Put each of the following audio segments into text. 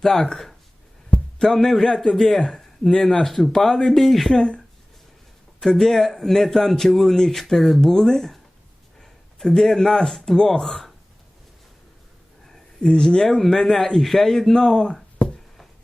Так. То ми вже тоді не наступали більше. Тоді ми там цілу ніч перебули. Тоді нас двох зняв, мене і ще одного,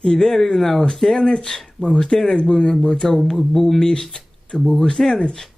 і вивів на гостинець, бо гостинець був, не був, це був міст, це був гостинець.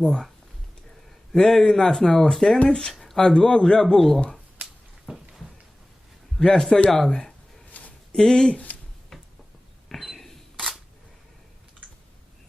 О. Вивів нас на гостинець, а двох вже було. Вже стояли. І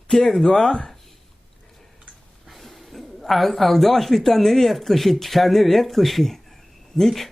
тих два, а, а в досвіта не відкоші, ще не відкоші, ніч.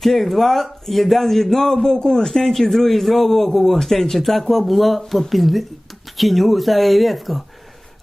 Тих два, один з одного боку гостинці, другий з другого боку гостинці. Так було по під тіньгу та і ветко.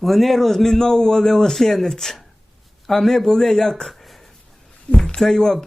Вони розміновували гостинець, а ми були як це його,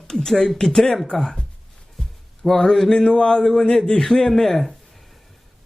підтримка. Розмінували вони, дійшли ми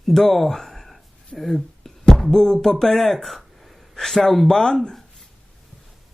до е, був поперек штамбан,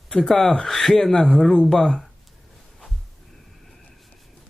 така шина груба.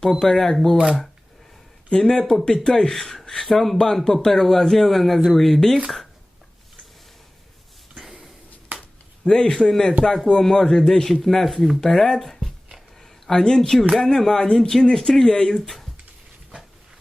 Поперек була. І ми попід той штамбан поперелазили на другий бік. Вийшли ми так, може, 10 метрів вперед, а німців вже нема, німці не стріляють.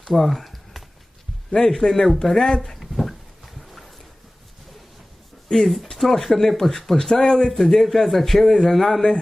О. Вийшли ми вперед. І трошки ми постояли, тоді вже почали за нами,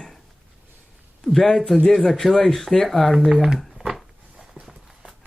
вже тоді почала йти армія.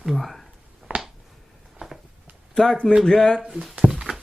О. Так ми вже,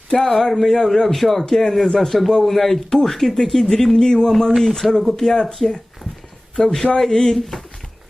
та армія вже все кине за собою, навіть пушки такі дрібні, малі, 45-ті. То все, і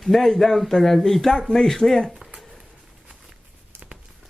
ми йдемо вперед. І так ми йшли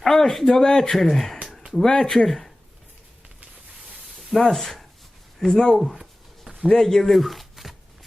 аж до вечора. Вечір нас знов виділив,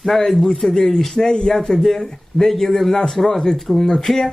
навіть був тоді лісний, я тоді виділив нас розвідку вночі,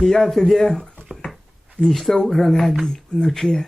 і я тоді дістав ранений вночі.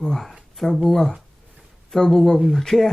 О, це було, це було вночі.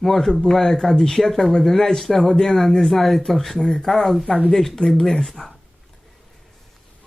Може, була яка 10 11 година, не знаю точно яка, але так десь приблизно.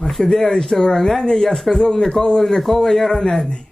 А тоді я ранений, я сказав Микола, Микола, я ранений.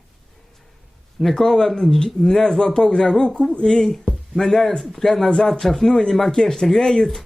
Микола мене злапав за руку і мене вже назад цапнув, німаки стріляють,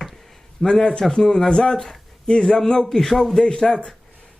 мене цапнув назад і за мною пішов десь так,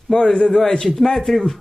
може за 20 метрів.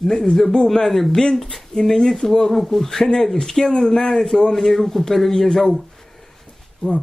Здобув в мене бінт і мені того руку шинелю скинув з мене, того мені руку перев'язав.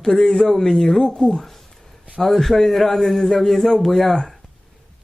Перев'язав мені руку, але що він рани не зав'язав, бо я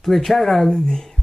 плече ранений.